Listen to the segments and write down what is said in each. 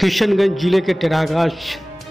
किशनगंज ज़िले के टेरागाछ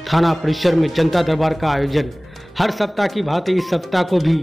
थाना परिसर में जनता दरबार का आयोजन। हर सप्ताह की भांति इस सप्ताह को भी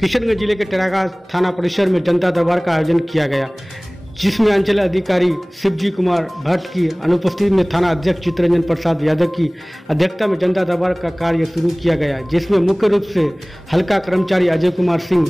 किशनगंज ज़िले के टेरागाछ थाना परिसर में जनता दरबार का आयोजन किया गया, जिसमें अंचल अधिकारी शिवजी कुमार भट्ट की अनुपस्थिति में थाना अध्यक्ष चित्ररंजन प्रसाद यादव की अध्यक्षता में जनता दरबार का कार्य शुरू किया गया, जिसमें मुख्य रूप से हल्का कर्मचारी अजय कुमार सिंह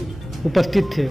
उपस्थित थे।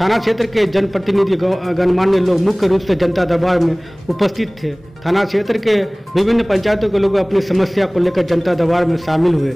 थाना क्षेत्र के जनप्रतिनिधि गणमान्य लोग मुख्य रूप से जनता दरबार में उपस्थित थे। थाना क्षेत्र के विभिन्न पंचायतों के लोग अपनी समस्या को लेकर जनता दरबार में शामिल हुए।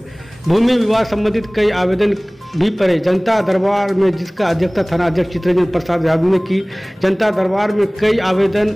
भूमि विवाद संबंधित कई आवेदन भी पड़े। जनता दरबार में जिसका अध्यक्षता थाना अध्यक्ष चित्रंजन प्रसाद यादव ने की, जनता दरबार में कई आवेदन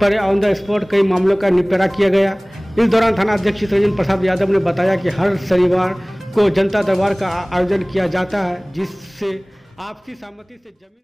पड़े ऑन द स्पॉट कई मामलों का निपटारा किया गया। इस दौरान थाना अध्यक्ष चित्रंजन प्रसाद यादव ने बताया कि हर शनिवार को जनता दरबार का आयोजन किया जाता है, जिससे आपसी सहमति से ज़मीन